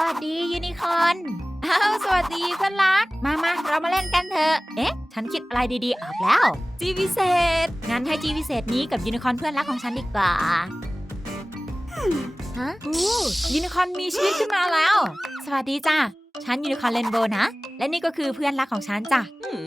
วัสดียูนิคอร์นอ้าวสวัสดีเพื่อนรัก มามาเรามาเล่นกันเถอะ เอ๊ะ ฉันคิดอะไรดีๆออกแล้ว จีวิเศษ งั้นให้จีวิเศษนี้กับยูนิคอร์นเพื่อนรักของฉันดีกว่า ฮะอู้ยูนิคอร์นมีชีวิตขึ้นมาแล้ว สวัสดีจ้ะ ฉันยูนิคอร์นเรนโบว์นะ และนี่ก็คือเพื่อนรักของฉันจ้ะ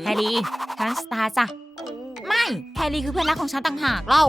แฮร์รี่ ฉันสตาร์จ้ะ ไม่แฮร์รี่คือเพื่อนรักของฉันต่างหากเล่า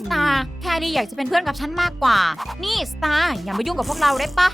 สตาร์ แฮร์รี่อยากจะเป็นเพื่อนกับฉันมากกว่า นี่สตาร์อย่ามายุ่งกับพวกเราได้ปะ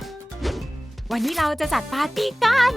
วันนี้เราจะจัดปาร์ตี้กัน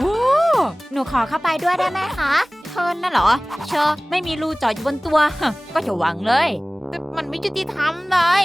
โอ้หนูขอเข้าไปด้วยได้ไหมคะเชิญนะเหรอ เชอไม่มีรูเจาะอยู่บนตัวฮะก็อย่าหวังเลยแต่มันไม่ยุติธรรมเลย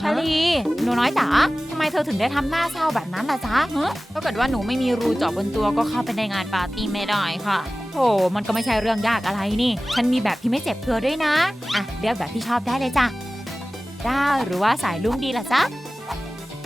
แฮร์รี่หนูน้อยจ๋าทำไมเธอถึงได้ทำหน้าเศร้าแบบนั้นล่ะจ๊ะฮะถ้าเกิดว่าหนูไม่มีรูเจาะบนตัวก็เข้าไปในงานปาร์ตี้ไม่ได้ค่ะโอ้มันก็ไม่ใช่เรื่องยากอะไรนี่ ฉันมีแบบที่ไม่เจ็บตัวด้วยนะ อะเลือกแบบที่ชอบได้เลยจ้ะ ดาวหรือว่าสายลุ้งดีล่ะจ๊ะ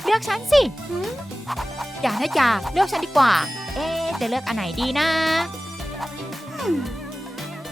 เลือกฉันสิหืมอย่านะอย่าเลือกฉันดีกว่า เอ๊ะจะเลือกอันไหนดีนะ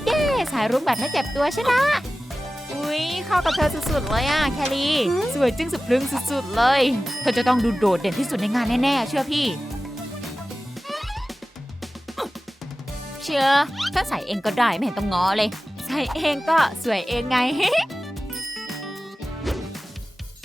เย้สายรุ้งแบบไม่เจ็บตัวใช่ไหมอุ้ยเข้ากับเธอสุดๆเลยอะแคลรี่ สวยจึ้งสุดพลึงสุดๆเลย เธอจะต้องดูโดดเด่นที่สุดในงานแน่ๆ เชื่อพี่ เชื่อฉันใส่เองก็ได้ไม่เห็นต้องง้อเลย ใส่เองก็สวยเองไง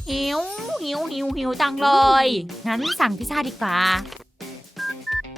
หิวหิวหิวหิวจังเลย งั้นสั่งพิซซ่าดีกว่า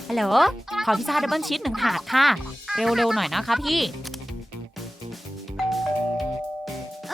ฮัลโหล ขอพิซซ่าดับเบิลชีสหนึ่งถาดค่ะ เร็วๆหน่อยนะคะพี่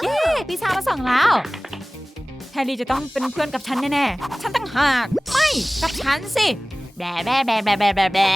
เย้พิซซ่ามาส่งแล้ว แฮร์รี่จะต้องเป็นเพื่อนกับฉันแน่ๆ ฉันตั้งหาก ไม่ กับฉันสิแบะแบะแบะแบะแบะแบะแบะ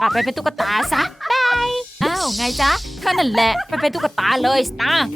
กลับไปเป็นตุ๊กตาซะบาย อ้าว ไงจ๊ะเธอนั่นแหละ ไปเป็นตุ๊กตาเลยสตาร์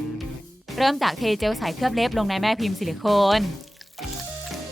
เริ่มจากเทเจลใส่เคลือบเล็บลงในแม่พิมพ์ซิลิโคน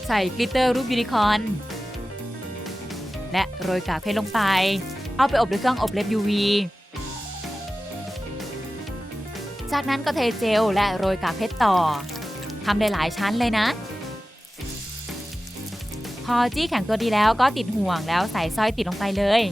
ใส่กลิตเตอร์รูปยูนิคอร์นและโรยกากเพชรลงไป เอาไปอบด้วยเครื่องอบเล็บ UV จากนั้นก็เทเจลและโรยกากเพชรต่อทำได้หลายชั้นเลยนะ พอจี้แข็งตัวดีแล้วก็ติดห่วงแล้วใส่สร้อยติดลงไปเลย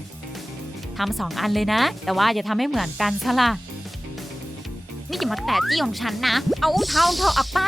ทำสองอันเลยนะ แต่ว่าอย่าทำให้เหมือนกันซะล่ะ นี่อย่ามาแตะจี้ของฉันนะ เอาอุ้งเท้าของเธอออกไป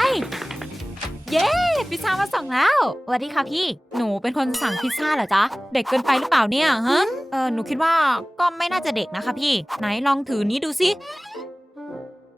เย้พิซซ่ามาส่งแล้วสวัสดีค่ะพี่ หนูเป็นคนสั่งพิซซ่าเหรอจ๊ะ เด็กเกินไปหรือเปล่าเนี่ยฮะเออหนูคิดว่าก็ไม่น่าจะเด็กนะคะพี่ ไหนลองถือนี้ดูสิ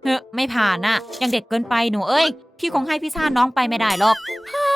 เฮ้ยไม่ผ่านน่ะยังเด็กเกินไปหนูเอ้ย พี่คงให้พิซซ่าน้องไปไม่ได้หรอกฮะ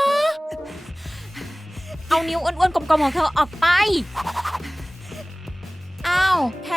เอานิ้วอ้วนๆกลมๆของเธอออกไปอ้าวแท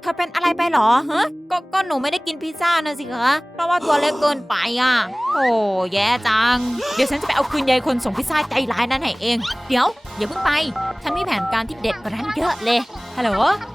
เธอเป็นอะไรไปหรอฮะก็ก็หนูไม่ได้กินพิซซ่านะสิคะเพราะว่าตัวเล็กเกินไปอะโอ้แย่จัง เดี๋ยวฉันจะไปเอาคืนยายคนส่งพิซซ่าใจร้ายนั่นให้เอง เดี๋ยวอย่าเพิ่งไป ฉันมีแผนการที่เด็ดกว่านั้นเยอะเลยฮัลโหล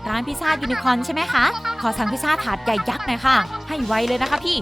ร้านพิซซ่ายูนิคอร์นใช่ไหมคะขอสั่งพิซซ่าถาดใหญ่ยักษ์หน่อยค่ะ ให้ไวเลยนะคะพี่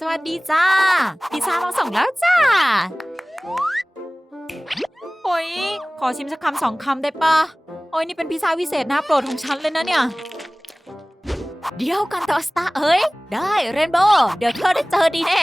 สวัสดีจ้าพิซซ่ามาส่งแล้วจ้าโอ้ยขอชิมสักคำสองคำได้ปะ อ้ยนี่เป็นพิซซ่าวิเศษน้าโปรดของฉันเลยนะเนี่ย เดี๋ยวกันตอสตาร์เอ้ย ได้เรนโบว์เดี๋ยวเธอได้เจอดีแน่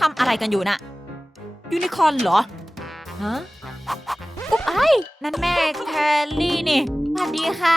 ทำอะไรกันอยู่น่ะยูนิคอร์นเหรอ ฮะอุ๊บไอ้นั่นแม่แคลลี่นี่สวัสดีค่ะ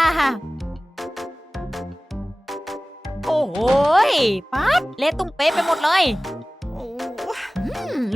โอ้โหยปัดเละตุ้มเป๊ะไปหมดเลย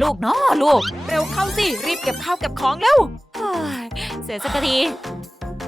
ลูกเนาะลูก เร็วเข้าสิ รีบเก็บข้าวเก็บของเร็วเฮ้ยเสียสักที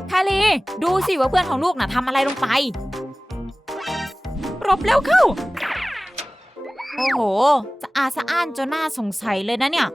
แคลีดูสิว่าเพื่อนของลูกน่ะทำอะไรลงไปรบเร็วเข้า โอ้โหสะอาดสะอ้านจนน่าสงสัยเลยนะเนี่ย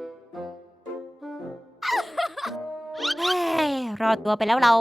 เฮ้ยรอดตัวไปแล้วเรา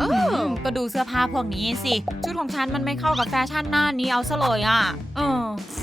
อืมก็ดูเสื้อผ้าพวกนี้สิ ชุดของฉันมันไม่เข้ากับแฟชั่นหน้านี้เอาซะเลยอะ เออ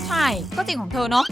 ใช่ ก็จริงของเธอเนาะ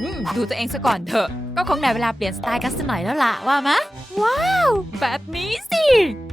อืมดูตัวเองซะก่อนเถอะ ก็คงได้เวลาเปลี่ยนสไตล์กันสักหน่อยแล้วล่ะว่ามะ ว้าว แบบนี้สิ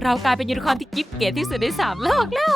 เรากลายเป็นยูนิคอร์นที่กิฟเก๋ที่สุดในสามโลกแล้ว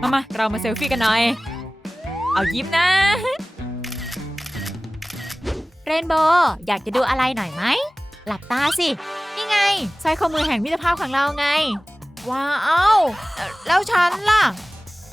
มามาเรามาเซลฟี่กันหน่อย เอายิ้มนะ เรนโบว์อยากจะดูอะไรหน่อยไหม หลับตาสิ นี่ไงสร้อยข้อมือแห่งมิตรภาพของเราไง ว้าวเอ่อแล้วฉันล่ะ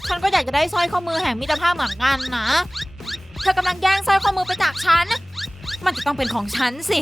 ฉันก็อยากจะได้สร้อยข้อมือแห่งมิตรภาพเหมือนกันนะเธอกำลังแย่งสร้อยข้อมือไปจากฉัน มันจะต้องเป็นของฉันสิ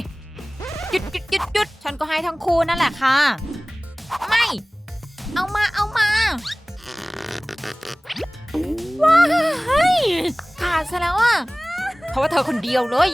หยุดหยุดหยุดหยุดฉันก็ให้ทั้งคู่นั่นแหละค่ะ ไม่ เอามาเอามา ว้าเฮ้ยขาดซะแล้วอะเพราะว่าเธอคนเดียวเลย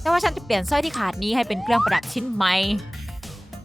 แต่ว่าฉันจะเปลี่ยนสร้อยที่ขาดนี้ให้เป็นเครื่องประดับชิ้นใหม่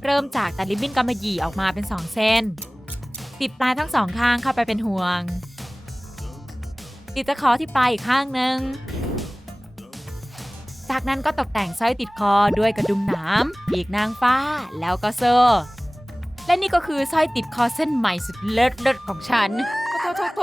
เริ่มจากตัดริบบิ้นกำมะหยี่ออกมาเป็นสองเส้น ติดปลายทั้งสองข้างเข้าไปเป็นห่วง ติดตะขอที่ปลายอีกข้างหนึ่ง จากนั้นก็ตกแต่งสร้อยติดคอด้วยกระดุมหนามปีกนางฟ้า แล้วก็โซ่ และนี่ก็คือสร้อยติดคอเส้นใหม่สุดเลิศเลิศของฉันโถโถโถ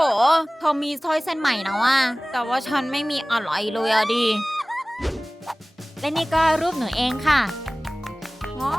เธอมีสร้อยเส้นใหม่นะว่า แต่ว่าฉันไม่มีอะไรเลยอะดิ และนี่ก็รูปหนูเองค่ะว้า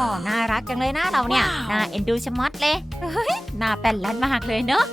วน่ารักจังเลยนะเราเนี่ย น่าเอ็นดูชะมัดเลย เฮ้ยน่าเป็นลันมากเลยเนอะ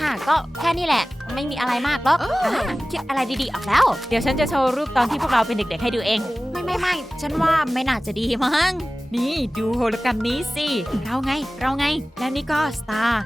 ค่ะ ก็แค่นี้แหละ ไม่มีอะไรมากหรอกอ่าคิดอะไรดีๆออกแล้ว เดี๋ยวฉันจะโชว์รูปตอนที่พวกเราเป็นเด็กๆให้ดูเอง ไม่ไม่ไม่ฉันว่าไม่น่าจะดีมั้ง นี่ดูโฮโลแกรมนี้สิ เราไง เราไง แล้วนี่ก็สตาร์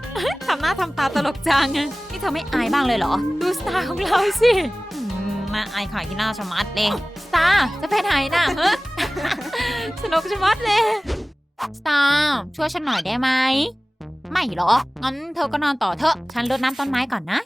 ทำหน้าทำตาตลกจัง นี่เธอไม่อายบ้างเลยเหรอ ดูสตาร์ของเราสิอืมมาอายขายที่หน้าชะมัดเลยสตาร์จะไปไหนน่ะเฮ้สนุกชะมัดเลย สตาร์ช่วยฉันหน่อยได้ไหม ไม่หรอ งั้นเธอก็นอนต่อเถอะ ฉันรดน้ำต้นไม้ก่อนนะ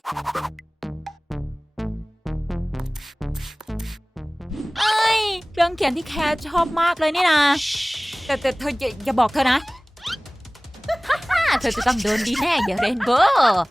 เอ้ยเครื่องเขียนที่แคทชอบมากเลยนี่นะ แต่แต่เธออย่าอย่าบอกเธอนะ เธอจะต้องโดนดีแน่อย่าเรนโบว์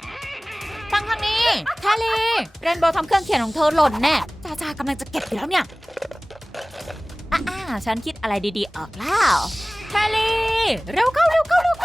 ฟังทางนี้แทลีเรนโบว์ทำเครื่องเขียนของเธอหล่นแน่จ้าจ้ากำลังจะเก็บอยู่แล้วเนี่ยอ่าฉันคิดอะไรดีๆออกแล้วแทลีเร็วเข้าเร็วเข้าเร็วเข้า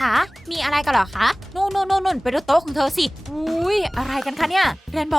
คะมีอะไรกันเหรอคะนู่นนู่นนู่นนู่นไปดูโต๊ะของเธอสิ อุ้ยอะไรกันคะเนี่ยเรนโบ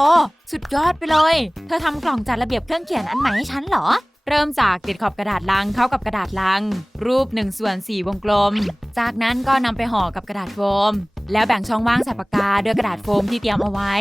สุดยอดไปเลย เธอทำกล่องจัดระเบียบเครื่องเขียนอันใหม่ให้ฉันเหรอ เริ่มจากติดขอบกระดาษลังเข้ากับกระดาษลัง รูป1ส่วน4วงกลม จากนั้นก็นำไปห่อกับกระดาษโฟม แล้วแบ่งช่องว่างใส่ปากกาด้วยกระดาษโฟมที่เตรียมเอาไว้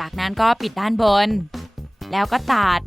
จากนั้นก็ปิดด้านบน แล้วก็ตัด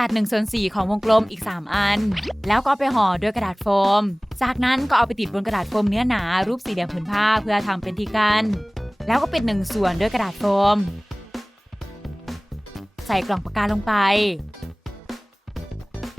ตัด1ส่วน4ของวงกลมอีก 3 อัน แล้วก็ไปห่อด้วยกระดาษโฟม จากนั้นก็เอาไปติดบนกระดาษโฟมเนื้อหนารูปสี่เหลี่ยมผืนผ้าเพื่อทำเป็นที่กั้นแล้วก็ปิดหนึ่งส่วนด้วยกระดาษโฟม ใส่กล่องปากกาลงไป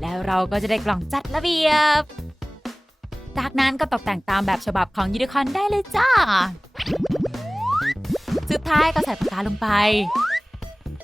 แล้วเราก็จะได้กล่องจัดระเบียบ จากนั้นก็ตกแต่งตามแบบฉบับของยูนิคอร์นได้เลยจ้า สุดท้ายก็ใส่ปากกาลงไป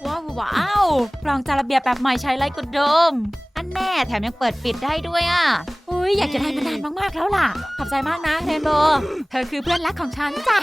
ว้าวว้าวกล่องจัดระเบียบแบบใหม่ใช้ไรกว่าเดิม อันแน่แถมยังเปิดปิดได้ด้วยอะ อุ้ยอยากจะได้มานานมากๆแล้วล่ะ ขอบใจมากนะเรนโบว์เธอคือเพื่อนรักของฉันจ้า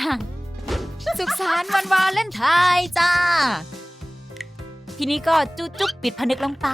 สุขสันต์วันวาเลนไทน์จ้า ทีนี้ก็จุ๊จุ๊บปิดผนึกลงไป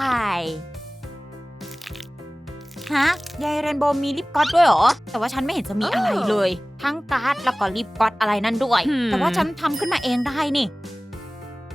ฮะ ยายเรนโบว์มีลิปกลอสด้วยเหรอ แต่ว่าฉันไม่เห็นจะมีอะไรเลย ทั้งการ์ดแล้วก็ลิปกลอสอะไรนั่นด้วย Hmm. แต่ว่าฉันทำขึ้นมาเองได้นี่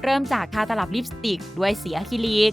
เริ่มจากทาตลับลิปสติก ด้วยสีอะคริลิก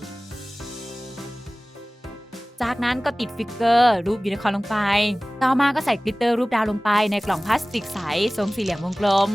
จากนั้นก็ติดฟิกเกอร์ รูปยูนิคอร์นลงไป ต่อมาก็ใส่กลิตเตอร์รูปดาวลงไปในกล่องพลาสติกใสทรงสี่เหลี่ยมวงกลม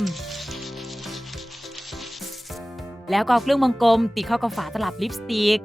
แล้วก็เอาเครื่องวงกลม ติดเข้ากับฝาตลับลิปสติก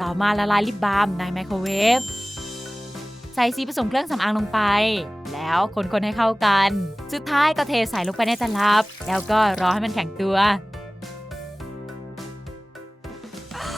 ต่อมาละลายลิปบาล์มในไมโครเวฟใส่สีผสมเครื่องสำอางลงไป แล้วคนๆให้เข้ากัน สุดท้ายก็เทใส่ลงไปในตลับ แล้วก็รอให้มันแข็งตัว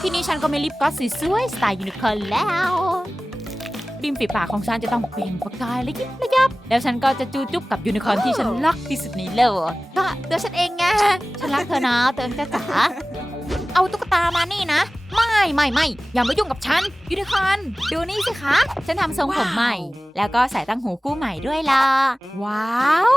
ที่นี่ฉันก็มีลิปกลอสสีสวยสไตล์ยูนิคอร์นแล้วริมฝีปากของฉันจะต้องเปล่งประกายระยิบระยับ แล้วฉันก็จะจูจุ๊บกับยูนิคอร์นที่ฉันรักที่สุดในโลกก็ตัวฉันเองไงฉันรักเธอนะเธอจะจ๋าเอาตุ๊กตามานี่นะ ไม่ไม่ไม่อย่ามายุ่งกับฉัน ยูนิคอร์นดูนี่สิคะ ฉันทำทรงผมใหม่ แล้วก็ใส่ตั้งหูคู่ใหม่ด้วยล่ะ ว้าว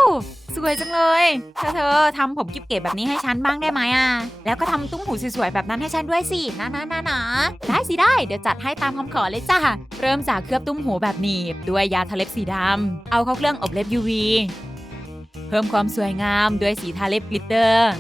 สวยจังเลยเธอเธอทำผมกิ๊บเก๋แบบนี้ให้ฉันบ้างได้ไหมอะ แล้วก็ทำตุ้งหูสวยๆแบบนั้นให้ฉันด้วยสินะนะนะนะได้สิได้ เดี๋ยวจัดให้ตามคำขอเลยจ้าเริ่มจากเคลือบตุ้มหูแบบหนีบด้วยยาทาเล็บสีดำเอาเข้าเครื่องอบเล็บ UV เพิ่มความสวยงามด้วยสีทาเล็บกลิตเตอร์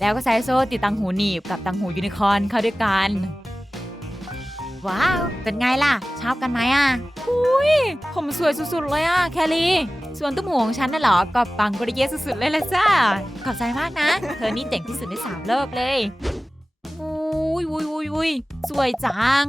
แล้วก็ใช้โซ่ติดตังหูหนีบกับตังหูยูนิคอร์นเข้าด้วยกัน ว้าว เป็นไงล่ะ ชอบกันไหมอะอุ้ย ผมสวยสุดๆเลยอะ แคลรี่ ส่วนตุ้มหูของฉันน่ะเหรอ ก็ปังกระเยสุดๆเลยละจ้า ขอบใจมากนะ เธอนี่เจ๋งที่สุดในสามโลกเลยอุ้ยอุ้ยอุ้ยอุ้ยสวยจัง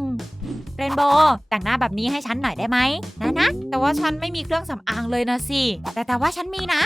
เรนโบว์แต่งหน้าแบบนี้ให้ฉันหน่อยได้ไหมนะนะ แต่ว่าฉันไม่มีเครื่องสำอางเลยนะสิ แต่แต่ว่าฉันมีนะ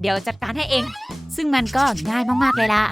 เดี๋ยวจัดการให้เอง ซึ่งมันก็ง่ายมากๆเลยล่ะ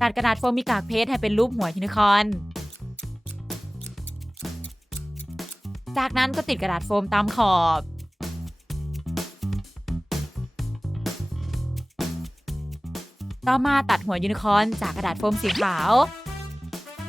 ตัดกระดาษโฟมมีกากเพชรให้เป็นรูปหัวยูนิคอนจากนั้นก็ติดกระดาษโฟมตามขอบ ต่อมาตัดหัวยูนิคอนจากกระดาษโฟมสีขาว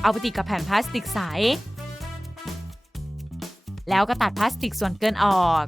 เอาไปติดกับแผ่นพลาสติกใส แล้วก็ตัดพลาสติกส่วนเกินออก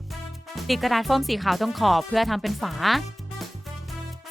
ติดกระดาษโฟมสีขาวตรงขอบเพื่อทำเป็นฝา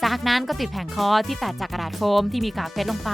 จากนั้นก็ติดแผงคอที่ตัดจากกระดาษโฟมที่มีกากเพชรลงไป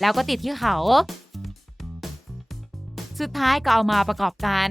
แล้วก็ติดที่เขา สุดท้ายก็เอามาประกอบกัน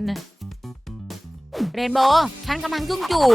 เรนโบว์ฉันกำลังยุ่งอยู่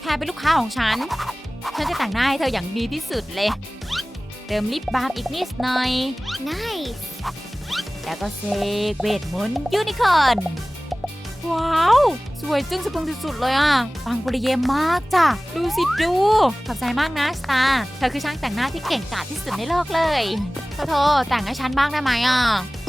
แทนเป็นลูกค้าของฉัน ฉันจะแต่งหน้าให้เธออย่างดีที่สุดเลย เติมลิปบาล์มอีกนิดหน่อย Nice. แล้วก็เซกเวทมนต์ยูนิคอร์น ว้าว สวยจึ้งสะพรึงสุดๆเลยอะปังปริเยมมากจ้ะ ดูสิดู ขอบใจมากนะสตาร์เธอคือช่างแต่งหน้าที่เก่งกาจที่สุดในโลกเลยโทโทแต่งให้ฉันบ้างได้ไหมอะ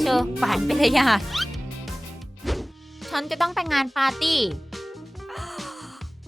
เชอฝันไปเลยอะ ฉันจะต้องไปงานปาร์ตี้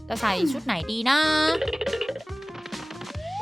จะใส่ชุดไหนดีนะ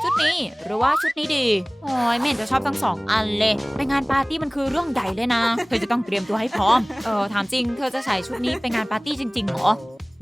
ชุดนี้หรือว่าชุดนี้ดี โอ้ยไม่นจะชอบทั้งสองอันเลยไปงานปาร์ตี้มันคือเรื่องใหญ่เลยนะ เธอจะต้องเตรียมตัวให้พร้อม เออถามจริงเธอจะใส่ชุดนี้ไปงานปาร์ตี้จริงๆเหรอ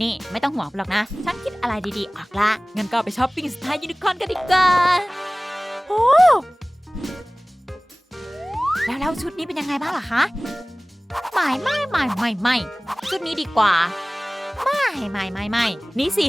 นี่ไม่ต้องห่วงหรอกนะ ฉันคิดอะไรดีๆออกละ งั้นก็ไปช้อปปิ้งสไตล์ยูนิคอร์นกันดีกว่าโอ้แล้วแล้วชุดนี้เป็นยังไงบ้างล่ะคะไม่ไม่ไม่ไม่ไม่ชุดนี้ดีกว่า ไม่ไม่ไม่ไม่นี่สิ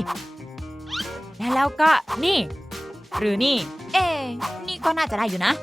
แล้วแล้วก็นี่ หรือนี่ เอ๊นี่ก็น่าจะได้อยู่นะ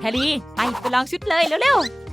แฮร์รี่ ไปไปลองชุดเลยเร็วๆ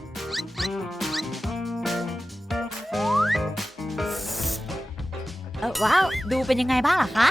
เออว้าว ดูเป็นยังไงบ้างล่ะคะ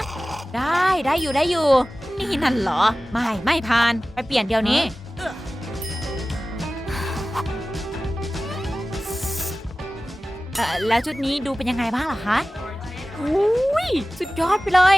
ได้ได้อยู่ได้อยู่ นี่นั่นเหรอ ไม่ไม่ผ่าน ไปเปลี่ยนเดี๋ยวนี้เออแล้วชุดนี้ดูเป็นยังไงบ้างล่ะคะอุ้ยสุดยอดไปเลย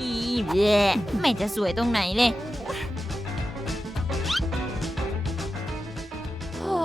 อีแย่ไม่จะสวยตรงไหนเลยโอ้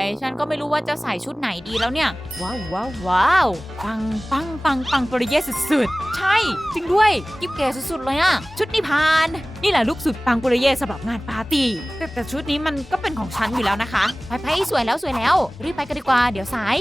ยฉันก็ไม่รู้ว่าจะใส่ชุดไหนดีแล้วเนี่ย ว้าวว้าวว้าวปังปังปังปังปริเยสุดๆ ใช่ จริงด้วยกิบเก๋สุดๆเลยอะชุดนิพาน นี่แหละลูกสุดปังปริเยสำหรับงานปาร์ตี้แต่แต่ชุดนี้มันก็เป็นของฉันอยู่แล้วนะคะ ไปไปสวยแล้วสวยแล้ว รีบไปกันดีกว่าเดี๋ยวสาย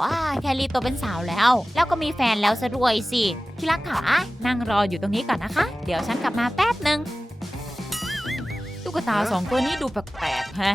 ว้าแคลรี่โตเป็นสาวแล้ว แล้วก็มีแฟนแล้วซะด้วยสิที่รักขานั่งรออยู่ตรงนี้ก่อนนะคะ เดี๋ยวฉันกลับมาแป๊บหนึ่งตุ๊กตาสองตัวนี้ดูแปลกๆฮะ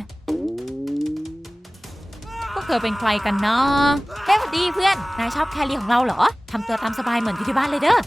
พวกเธอเป็นใครกันเนาะเฮ้ยสวัสดีเพื่อน นายชอบแคลรี่ของเราเหรอทำตัวตามสบายเหมือนที่ที่บ้านเลยเด้อ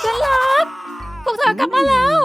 เพื่อนรักพวกเธอกลับมาแล้ว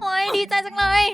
โอ้ยดีใจจังเลย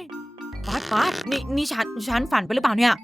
ป๊าดป๊าดนี่นี่ฉันฉันฝันไปหรือเปล่าเนี่ย